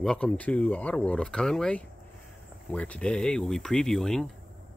Welcome to Auto World of Conway, where today we'll be previewing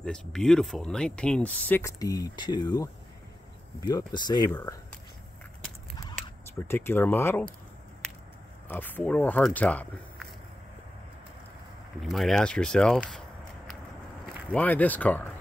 this beautiful 1962 Buick LeSabre. This particular model, a four-door hardtop. You might ask yourself, why this car?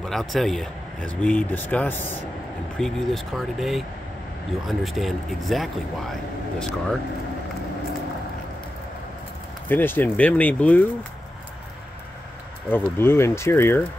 But I'll tell you, as we discuss and preview this car today, you'll understand exactly why this car. Finished in Bimini blue over blue interior.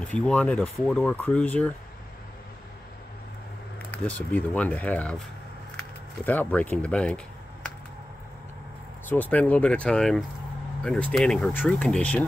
If you wanted a four-door cruiser, this would be the one to have without breaking the bank. So we'll spend a little bit of time understanding her true condition,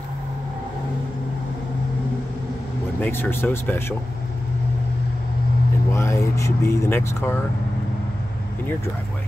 what makes her so special, and why it should be the next car in your driveway.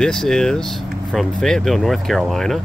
This is from Fayetteville, North Carolina,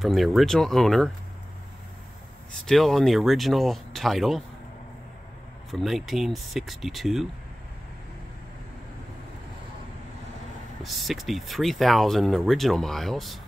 from the original owner, still on the original title from 1962. With 63,000 original miles,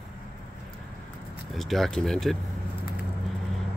as documented.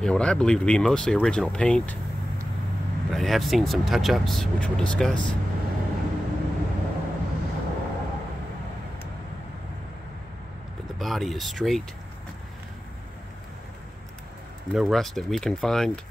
And what I believe to be mostly original paint, but I have seen some touch-ups, which we'll discuss. But the body is straight. No rust that we can find.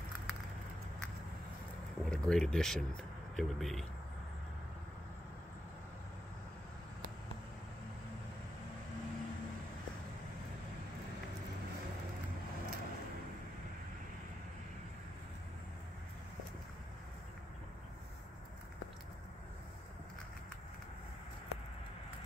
What a great addition it would be.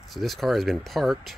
So this car has been parked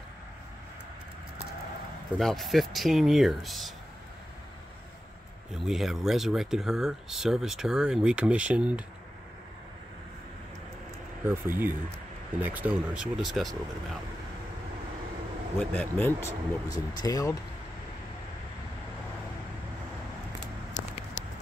for about 15 years. And we have resurrected her, serviced her, and recommissioned her for you, the next owner. So we'll discuss a little bit about what that meant and what was entailed.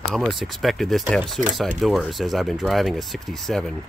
I almost expected this to have suicide doors as I've been driving a 67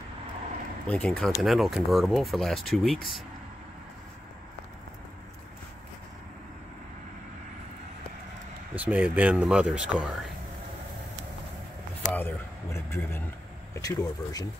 Lincoln Continental convertible for the last two weeks. This may have been the mother's car. The father would have driven a two-door version,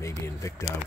maybe Invicta.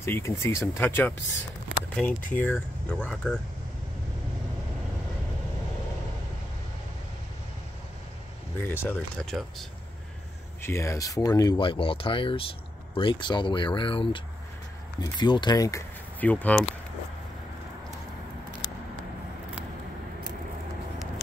So you can see some touch-ups, the paint here, the rocker. Various other touch-ups. She has four new white wall tires, brakes all the way around, new fuel tank, fuel pump,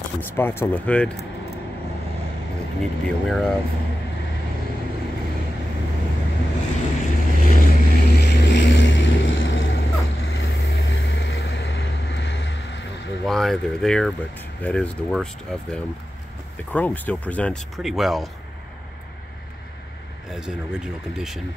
some spots on the hood that you need to be aware of. I don't know why they're there, but that is the worst of them. The chrome still presents pretty well as in original condition.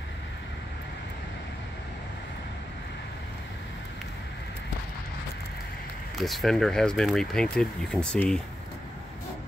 This fender has been repainted. You can see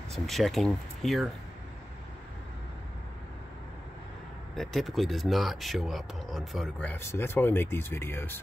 some checking here. That typically does not show up on photographs, so that's why we make these videos.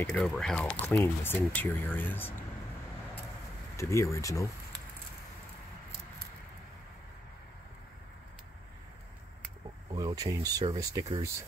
Can't get over how clean this interior is to be original. Oil change service stickers.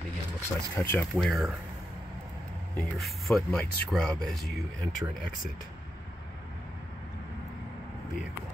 And again, looks like touch up where your foot might scrub as you enter and exit vehicle.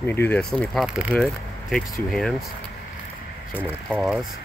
Let me do this. Let me pop the hood. It takes two hands. So I'm going to pause.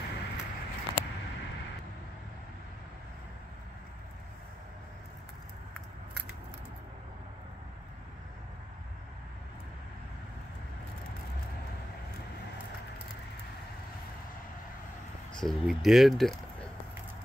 So we did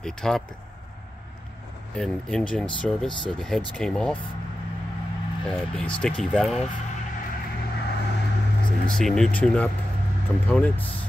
a top and engine service, so the heads came off, had a sticky valve, you see new tune-up components.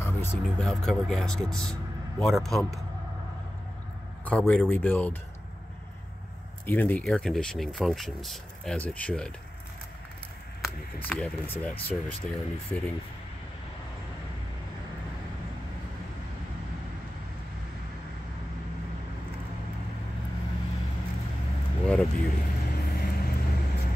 Obviously new valve cover gaskets, water pump, carburetor rebuild, even the air conditioning functions as it should. And you can see evidence of that service there, a new fitting. What a beauty.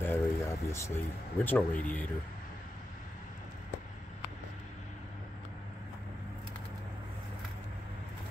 Battery, obviously, original radiator.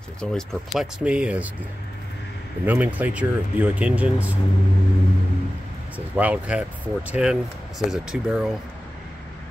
So it's always perplexed me as the, nomenclature of Buick engines. It says Wildcat 410. It says a two barrel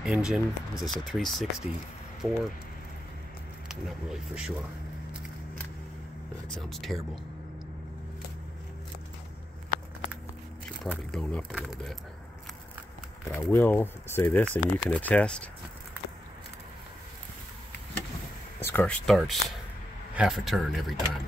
engine. Is this a 364? I'm not really for sure. That sounds terrible. Probably bone up a little bit. But I will say this, and you can attest. This car starts half a turn every time.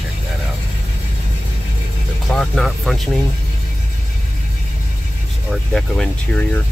Check that out. The clock not functioning. This Art Deco interior.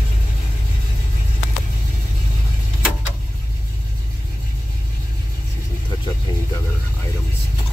Touch-up paint, other items,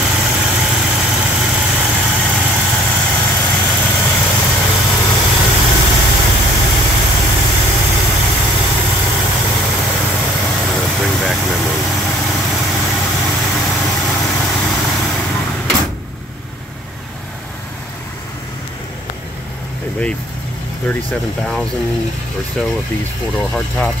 37,000 or so of these four-door hardtops.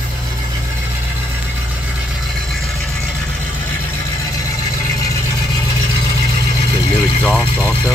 The new exhaust also.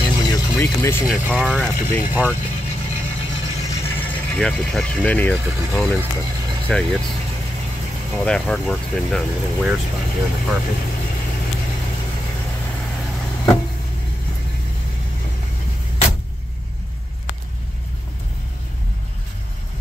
And when you're recommissioning a car after being parked, you have to touch many of the components, but I tell you, it's all that hard work's been done. A little wear spot here the carpet.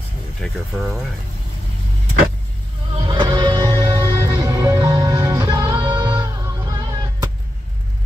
So we'll take her for a ride.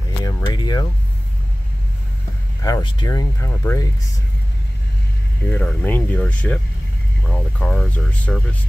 AM radio, power steering, power brakes. Here at our main dealership, where all the cars are serviced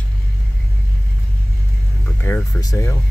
prepared for sale.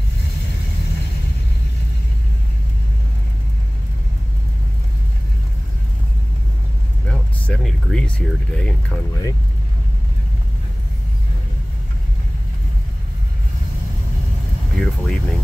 About 70 degrees here today in Conway. Beautiful evening.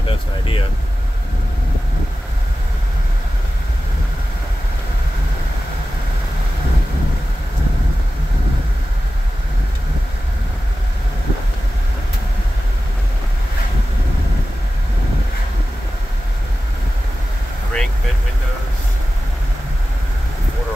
my best idea.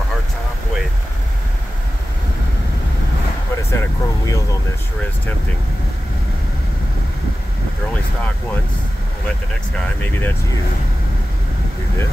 Hardtop, wait. Put a set of chrome wheels on this, sure is tempting. They're only stock once. Let the next guy, maybe that's you, do this.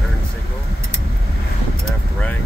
Turn signal, left, right.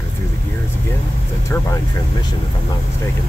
Go through the gears again. It's a turbine transmission, if I'm not mistaken.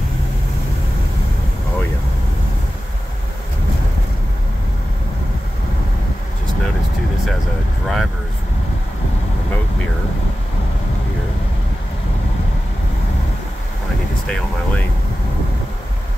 Oh yeah. Just noticed a driver's remote mirror here. I need to stay on my lane.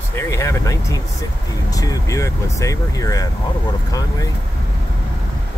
So there you have it, 1962 Buick LeSabre here at Auto World of Conway.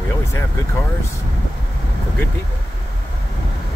We always have good cars for good people.